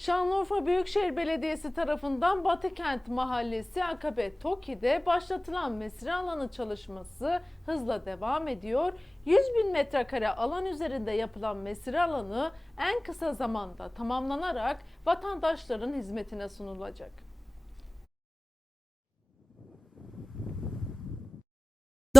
Şanlıurfa Büyükşehir Belediyesi tarafından Batıkent Mahallesi Akabe Toki'de başlatılan mesire alanı çalışması hızla devam ediyor. 100 bin metrekare alan üzerinde yapılan mesire alanı en kısa zamanda tamamlanarak vatandaşların hizmetine sunulacak.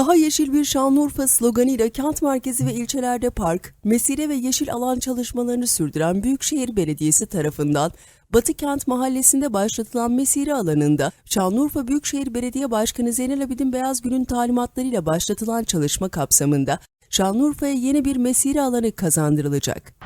Daha yeşil bir Şanlıurfa sloganıyla kent merkezi ve ilçelerde park, mesire ve yeşil alan çalışmalarını sürdüren Büyükşehir Belediyesi tarafından Batı Kent Mahallesi'nde başlatılan mesire alanında Şanlıurfa Büyükşehir Belediye Başkanı Zeynel Abidin Beyazgül'ün talimatlarıyla başlatılan çalışma kapsamında Şanlıurfa'ya yeni bir mesire alanı kazandırılacak.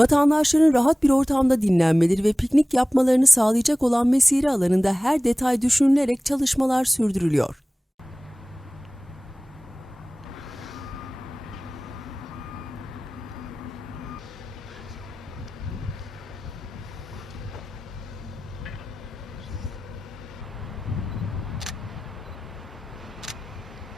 Vatandaşların rahat bir ortamda dinlenmeleri ve piknik yapmalarını sağlayacak olan mesire alanında her detay düşünülerek çalışmalar sürdürülüyor.